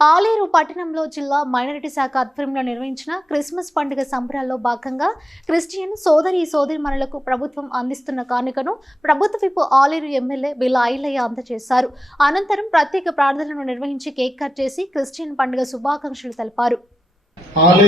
ఆలేరు పట్టణంలో జిల్లా మైనారిటీ శాఖ ఆధ్వర్యంలో నిర్వహించిన క్రిస్మస్ పండుగ సంబరాల్లో భాగంగా క్రిస్టియన్ సోదరి సోదరిమణులకు ప్రభుత్వం అందిస్తున్న కానుకను ప్రభుత్వ విపు ఆలేరు ఎమ్మెల్యే బిల్లా ఐలయ్య అందజేశారు. అనంతరం ప్రత్యేక ప్రార్థనలు నిర్వహించి కేక్ కట్ చేసి క్రిస్టియన్ పండుగ శుభాకాంక్షలు తెలిపారు.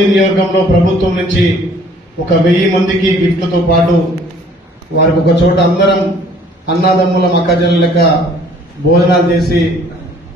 నియోజకంలో ప్రభుత్వం నుంచి ఒక వెయ్యి మందికి గిఫ్ట్లతో పాటు వారికి ఒక చోట అందరం అన్నదమ్ముల మక్కజల్ల లెక్క భోజనాలు చేసి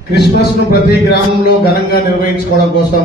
క్రిస్మస్ను ప్రతి గ్రామంలో ఘనంగా నిర్వహించుకోవడం కోసం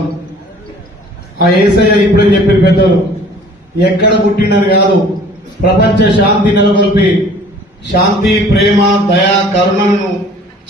ఆ ఏసయ్య ఇప్పుడే చెప్పిన పెద్దలు ఎక్కడ పుట్టినది కాదు ప్రపంచ శాంతి నెలకొల్పి శాంతి ప్రేమ దయ కరుణను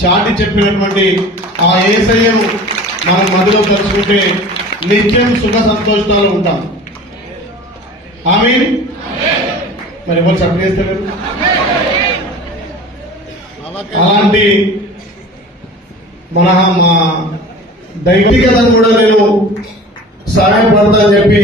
చాటి చెప్పినటువంటి ఆ ఏసయ్యను మనం మదిలో తలుచుకుంటే నిత్యం సుఖ సంతోషాలు ఉంటాం. ఆమె మరి ఎవరు చెప్పు చేస్తారు? అలాంటి మన మా దైవికతను కూడా నేను సహాయపడతా అని చెప్పి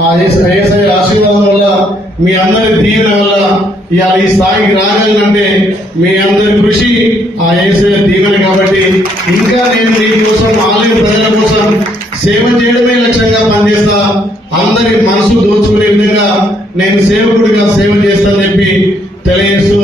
ఆ ఏసఐ ఆశీర్వాదం వల్ల మీ అందరి దీవెన వల్ల ఇవాళ ఈ స్థాయికి రాగలంటే మీ అందరి కృషి ఆ ఏసఐ దీవెన కాబట్టి ఇంకా నేను మీకోసం ఆలయ ప్రజల కోసం సేవ చేయడమే లక్ష్యంగా పనిచేస్తా. అందరి మనసు దోచుకునే విధంగా నేను సేవకుడిగా సేవ చేస్తానని చెప్పి తెలియజేస్తూ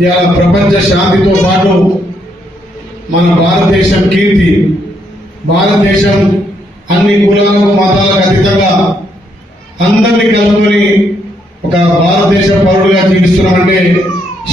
ఇవాళ ప్రపంచ శాంతితో పాటు మన భారతదేశం కీర్తి భారతదేశం అన్ని కులాలకు మతాలకు అతీతంగా అందరినీ కలుపుకొని ఒక భారతదేశ పౌరుడుగా జీవిస్తున్నామంటే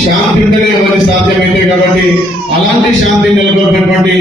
శాంతి ఉంటేనే అవన్నీ సాధ్యమైతే కాబట్టి అలాంటి శాంతి నెలకొల్పినటువంటి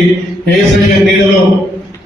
ఏసఐ నీడలో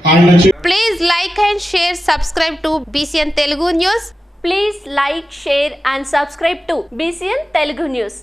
ఆయన please like and share subscribe to BCN Telugu news please like share and subscribe to BCN Telugu news